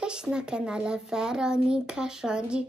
Cześć na kanale Weronika Rządzi.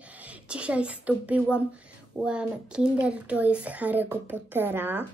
Dzisiaj zdobyłam łam Kinder Joy z Harry'ego Pottera.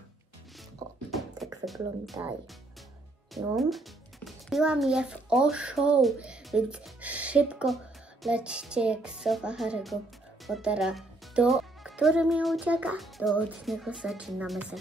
O, tak wyglądają. Kupiłam je w Oshow, więc szybko lećcie jak sowa Harry'ego Pottera. Do, który mnie ucieka? Do odcinka zaczynamy se.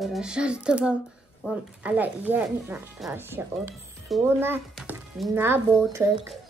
Dobra, żartowałam, ale jedna raz się odsunę na boczek.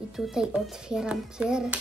I tutaj otwieram pierwszego.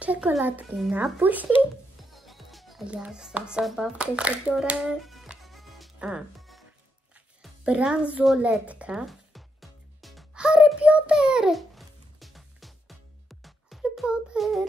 Czekoladki na później. A ja za zabawkę się biorę. A. Bransoletka. Harry Potter! Harry Potter!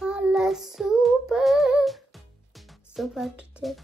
Ale super! Zobaczcie.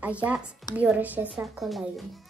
A ja biorę się za kolejny.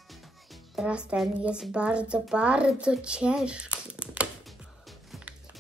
Teraz ten jest bardzo, bardzo ciężki.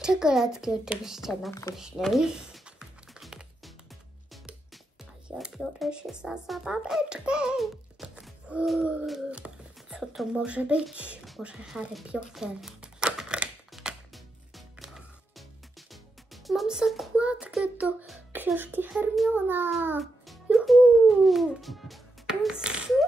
Czekoladki oczywiście na później. A ja biorę się za zabaweczkę. Co to może być? Może Harry Potter. Mam zakładkę do książki Hermiona. Juhu! Super!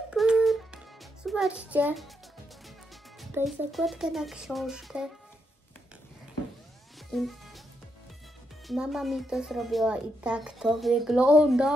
Zobaczcie. Tutaj zakładkę na książkę. I mama mi to zrobiła i tak to wygląda.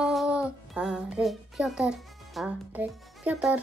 Harry Piotr, Harry Piotr.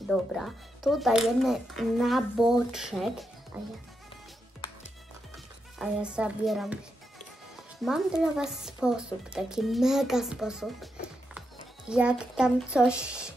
Dobra, to dajemy na boczek, a ja, a ja zabieram. Mam dla Was sposób, taki mega sposób. Jak tam coś,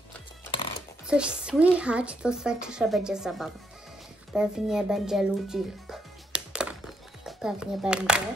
coś słychać, to znaczy, że będzie zabawa. Pewnie będzie ludzik. Pewnie będzie.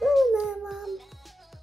Lunę mam.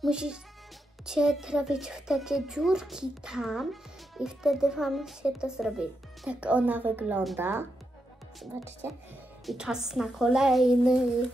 Musicie trafić w takie dziurki tam i wtedy Wam się to zrobi. Tak ona wygląda. Zobaczcie. I czas na kolejny.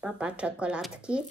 Papa czekoladki.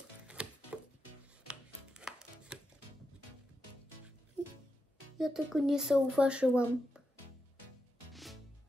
Ja tego nie zauważyłam.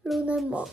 Lunę mo...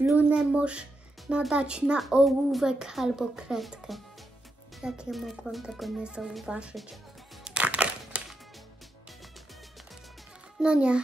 Lunę można dać na ołówek albo kredkę. Jak ja mogłam tego nie zauważyć? No nie.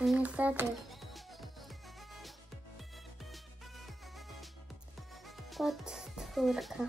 Niestety. Podstwórka.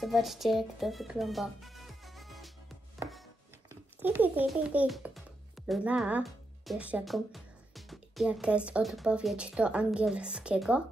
Zobaczcie, jak to wygląda. Luna, wiesz jaką, jaka jest odpowiedź do angielskiego?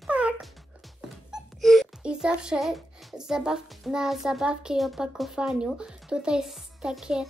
Tak. I zawsze zabaw, na zabawki i opakowaniu tutaj jest takie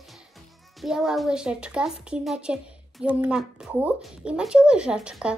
biała łyżeczka, skinacie ją na pół i macie łyżeczkę.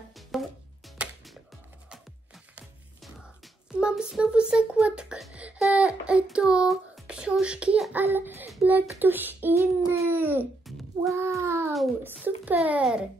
Mam znowu zakładkę e, e, do książki, ale, ale ktoś inny. Wow, super.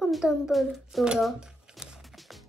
Mam Dumbledora.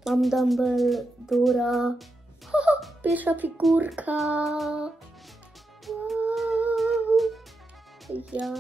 Mam Dumbledora. Ho, pierwsza figurka. Wow. Ja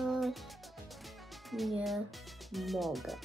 nie mogę.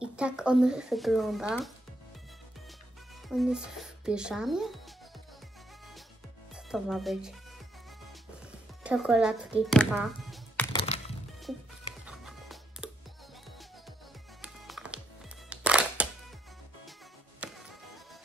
I tak on wygląda. On jest w piżamie? Co to ma być? Czekoladki, papa.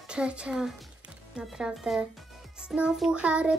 Trzecia, naprawdę, znowu Harry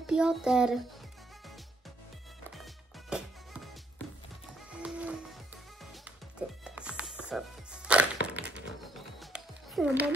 co ja mam?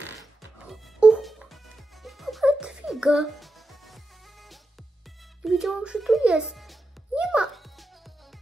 O, mam Hedwiga. Nie wiedziałam, że tu jest. Nie ma.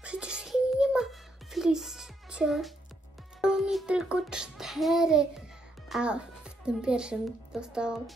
Przecież jej nie ma w liście. Było mi tylko cztery, a w tym pierwszym dostałam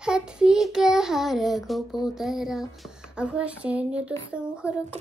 Hedwigę Harry'ego Pottera. A właśnie, nie dostałam Harry'ego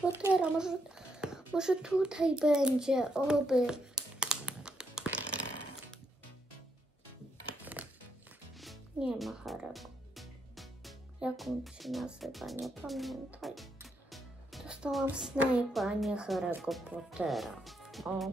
Pottera. Może Może tutaj będzie, oby. Nie ma Harego. Jak on się nazywa, nie pamiętaj. Dostałam Snape'a, a nie Harry'ego Pottera. O.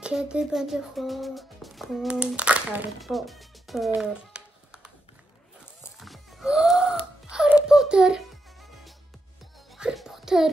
Kiedy będzie Hogwarts Harry Potter? Potter! Harry Potter!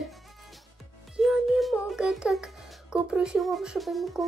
Ja nie mogę tak go prosiłam, żebym go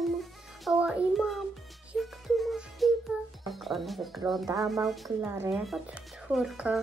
mała i mam. Jak to możliwe? Jak on wygląda, ma okulary. Czwórka.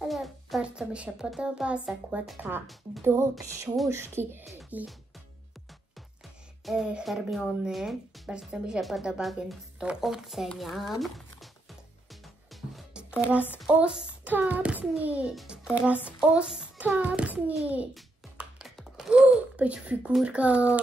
Ale bardzo mi się podoba zakładka do książki i e, Hermiony. Bardzo mi się podoba, więc to oceniam. Teraz ostatni. Teraz ostatni. O, być figurka.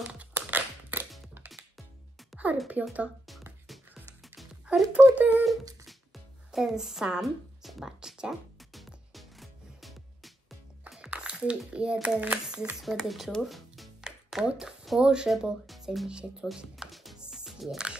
Harry Potter. Harry Potter. Ten sam. Zobaczcie. Jeden z słodyczów. Otworzę, bo chce mi się coś zjeść.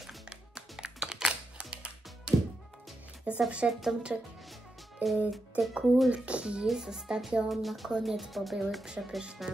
Ja zawsze tą, y, te kulki zostawiałam na koniec, bo były przepyszne.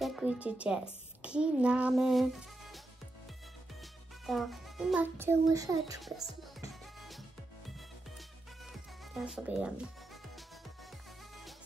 Jak widzicie, skinamy. To i macie łyżeczkę. zobaczcie. Ja sobie jem.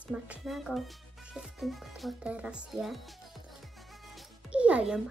Smacznego wszystkim, kto teraz je. I ja jem.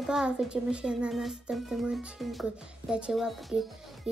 Chyba widzimy się na następnym odcinku. Dajcie łapki i,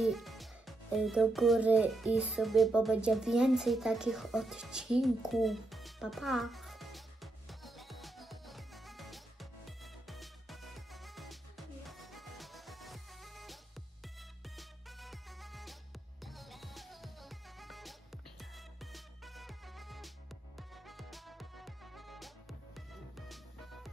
y, do góry i sobie, bo będzie więcej takich odcinków. Pa, pa.